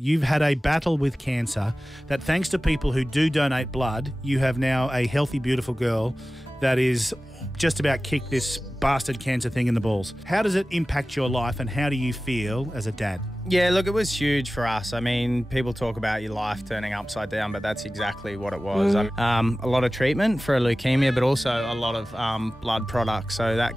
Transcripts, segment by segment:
You've had a battle with cancer that, thanks to people who do donate blood, you have now a healthy, beautiful girl that is just about kicked this bastard cancer thing in the balls. How does it impact your life and how do you feel as a dad? Yeah, look, it was huge for us. I mean, people talk about your life turning upside down, but that's exactly what it was. Mm. Um, a lot of treatment for a leukemia, but also a lot of um, blood products. So that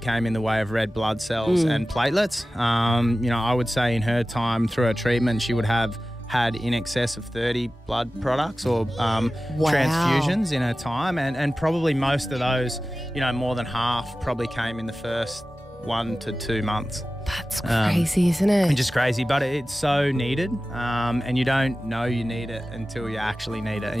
came in the way of red blood cells Mm. and platelets. Um, you know, I would say in her time through her treatment, she would have had in excess of 30 blood products or um, Wow. transfusions in her time, and, and probably most of those, you know, more than half probably came in the first one to two months That's Um, crazy, isn't it? and just crazy, but it's so needed. Um, and you don't know you need it until you actually need it, and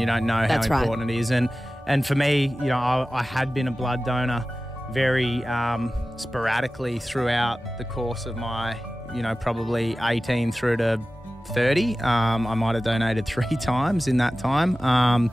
you don't know how That's right. important it is. And and for me, you know, I, I had been a blood donor very um, sporadically throughout the course of my, you know, probably 18 through to 30. Um, I might have donated three times in that time. Um,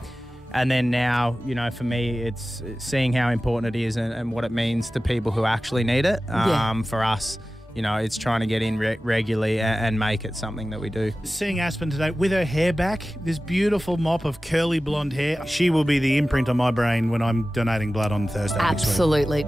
and then now, you know, for me, it's seeing how important it is and, and what it means to people who actually need it. Yeah. Um, For us, you know, it's trying to get in re- regularly and, and make it something that we do. Seeing Aspen today with her hair back, this beautiful mop of curly blonde hair, she will be the imprint on my brain when I'm donating blood on Thursday next week. Absolutely.